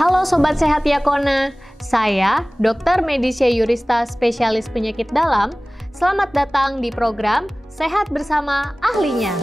Halo Sobat Sehat Yakona, saya Dr. Medisya Yurista Spesialis Penyakit Dalam. Selamat datang di program Sehat Bersama Ahlinya.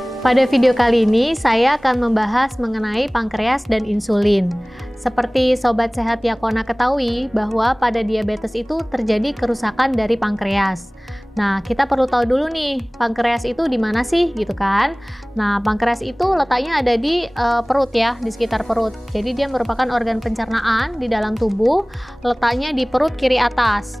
Pada video kali ini, saya akan membahas mengenai pankreas dan insulin. Seperti Sobat Sehat Yakona ketahui bahwa pada diabetes itu terjadi kerusakan dari pankreas. Nah, kita perlu tahu dulu nih, pankreas itu di mana sih gitu kan? Nah, pankreas itu letaknya ada di uh, perut ya, di sekitar perut. Jadi dia merupakan organ pencernaan di dalam tubuh, letaknya di perut kiri atas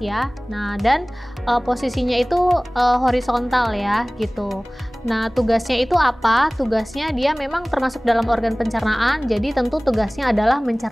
ya. Nah, dan uh, posisinya itu uh, horizontal ya, gitu. Nah, tugasnya itu apa? Tugasnya dia memang termasuk dalam organ pencernaan, jadi tentu tugasnya adalah mencerna.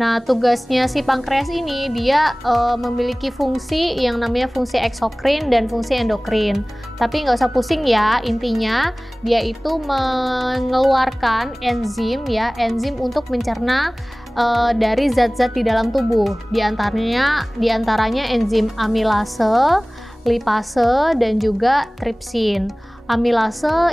Nah, tugasnya si pankreas ini dia uh, memiliki fungsi yang namanya fungsi eksokrin dan fungsi endokrin. Tapi nggak usah pusing ya, intinya dia itu mengeluarkan enzim ya, enzim untuk mencerna uh, dari zat-zat di dalam tubuh. Di antaranya, di antaranya enzim amilase, lipase, dan juga tripsin. Amilase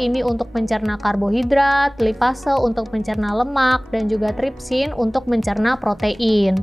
ini untuk mencerna karbohidrat, lipase untuk mencerna lemak, dan juga tripsin untuk mencerna protein.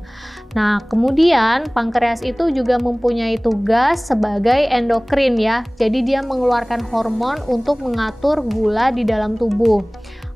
Nah, kemudian pankreas itu juga mempunyai tugas sebagai endokrin ya. Jadi dia mengeluarkan hormon untuk mengatur gula di dalam tubuh.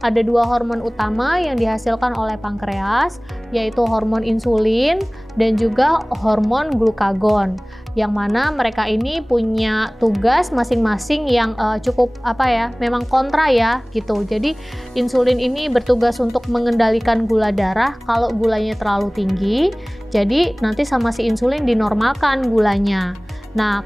Ada dua hormon utama yang dihasilkan oleh pankreas, yaitu hormon insulin dan juga hormon glukagon. Yang mana mereka ini punya tugas masing-masing yang uh, cukup apa ya, memang kontra ya gitu. Jadi insulin ini bertugas untuk mengendalikan gula darah kalau gulanya terlalu tinggi. Jadi nanti sama si insulin dinormalkan gulanya. Nah,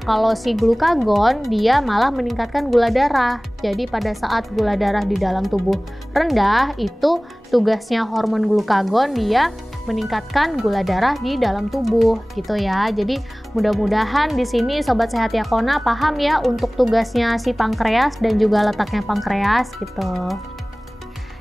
kalau si glukagon dia malah meningkatkan gula darah. Jadi pada saat gula darah di dalam tubuh rendah, itu tugasnya hormon glukagon dia meningkatkan gula darah di dalam tubuh gitu ya. Jadi mudah-mudahan di sini sobat sehat Yakona paham ya untuk tugasnya si pankreas dan juga letaknya pankreas gitu.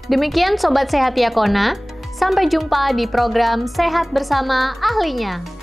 Demikian sobat sehat Yakona, sampai jumpa di program Sehat bersama ahlinya.